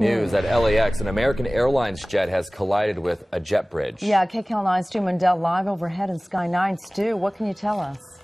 News hmm. at LAX, an American Airlines jet has collided with a jet bridge. Yeah, KCAL9 Stu Mundel live overhead in Sky 9. Stu, what can you tell us?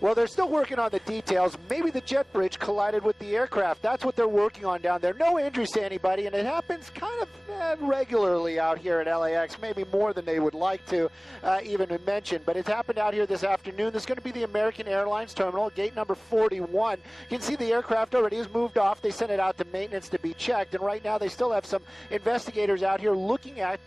Well, they're still working on the details. Maybe the jet bridge collided with the aircraft. That's what they're working on down there. No injuries to anybody, and it happens kind of eh, regularly out here at LAX, maybe more than they would like to uh, even mention. But it's happened out here this afternoon. This is going to be the American Airlines terminal, gate number 41. You can see the aircraft already has moved off. They sent it out to maintenance to be checked, and right now they still have some investigators out here looking at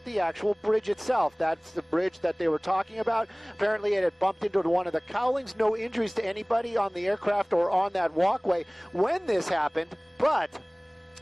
the actual bridge itself. That's the bridge that they were talking about. Apparently, it had bumped into one of the cowlings. No injuries injuries to anybody on the aircraft or on that walkway when this happened, but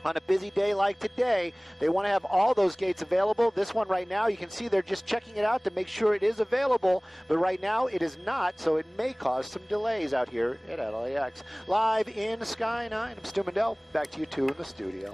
on a busy day like today, they want to have all those gates available. This one right now, you can see they're just checking it out to make sure it is available, but right now it is not, so it may cause some delays out here at LAX. Live in Sky 9, I'm Stu Mundel. Back to you two in the studio.